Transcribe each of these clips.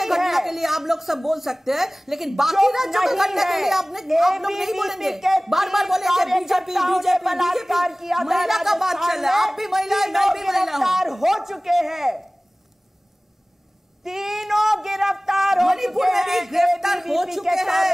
के घटना के लिए आप लोग सब बोल सकते हैं लेकिन बाकी राज्यों के घटना के लिए आपने आप लोग नहीं बोलेंगे। बार बार बोलेंगे बीजेपी बीजेपी किया महिला का बात चल रहा है। आप भी महिला है मैं भी महिला हूँ। चुके हैं। तीनों गिरफ़्तार हो मणिपुर चुके में भी हैं गिरफ़्तार हो चुके हैं।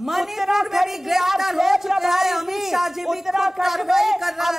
मणिपुर में भी गिरफ़्तार हो चुके हैं अमित शाह जी भी कार्रवाई कर रहा है।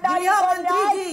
गृह मंत्री जी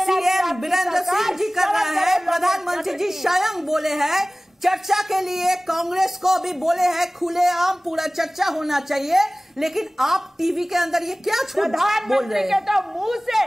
सीएम वीरेंद्र? सिंह जी कर रहा है। प्रधानमंत्री जी। स्वयं बोले हैं चर्चा के लिए कांग्रेस को भी बोले हैं खुलेआम पूरा चर्चा होना चाहिए लेकिन आप टीवी के अंदर ये क्या प्रधानमंत्री के तो मुँह से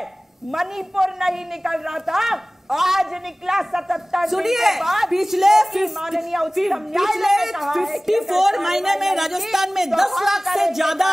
मणिपुर नहीं निकल रहा था आज निकला सतहत्तर सुनिए पिछले माननीय पिछले 54 महीने में राजस्थान में 10 लाख से ज़्यादा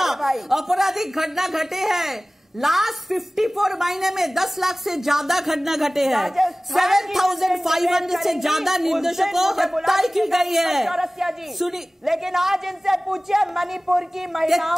आपराधिक घटना घटे हैं। लास्ट 54 महीने में 10 लाख से ज़्यादा घटना घटे हैं। राजस्थान की 7500 से ज़्यादा निर्देशकों मुझे हत्या की गई है। सुनी लेकिन आज इनसे पूछिए मणिपुर की महिलाओं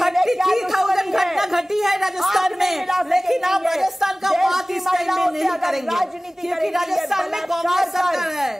थर्टी थ्री थाउज़ेंड घटना घटी है राजस्थान में लेकिन आप राजस्थान का बात इस टाइम में नहीं करेंगे क्योंकि राजस्थान में कांग्रेस सरकार है।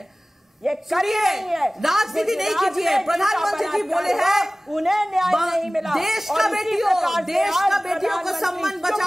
ये करी सुनिए, नहीं है। राजनीति नहीं कीजिए। प्रधानमंत्री जी बोले हैं, उन्हें न्याय नहीं मिला। देश का बेटियों देश का बेटियों को सम्मान चुप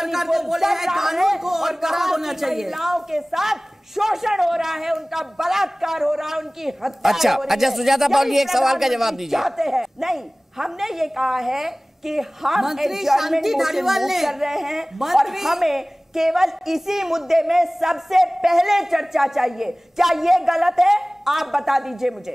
सरकार को बोले हैं कानून को और कड़ा वहाँ होना चाहिए? महिलाओं के साथ शोषण हो रहा है उनका बलात्कार हो रहा है उनकी हत्या अच्छा, अच्छा, सुजाता पाल एक सवाल का जवाब दीजिए। चाहते हैं। नहीं हमने ये कहा है कि हम मंत्री शांति धारीवाल ने- कर रहे हैं और हमें केवल इसी मुद्दे में सबसे पहले चर्चा चाहिए। क्या ये गलत है? आप बता दीजिए मुझे।